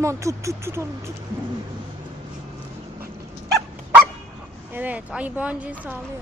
Duman tut tut tut oğlum tut. Evet ayı bancayı sağlıyor.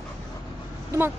Duman.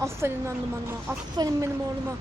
Aferin lan dumanıma. Aferin benim oğluma.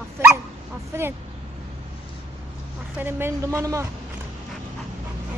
Aferin. Aferin. Aferin benim dumanıma.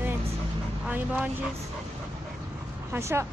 Evet. Ayı bancayız. Haşa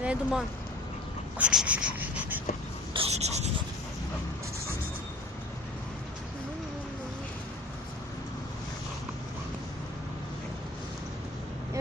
ve duman.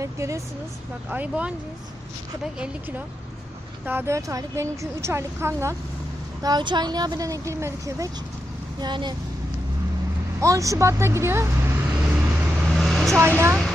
Evet görüyorsunuz. Bak ayı boğancıyız. Köpek 50 kilo. Daha 4 aylık. Benimki 3 aylık kangal. Daha 3 aylığa bile girmedi köpek. Yani 10 Şubat'ta gidiyor. 3 aylığa.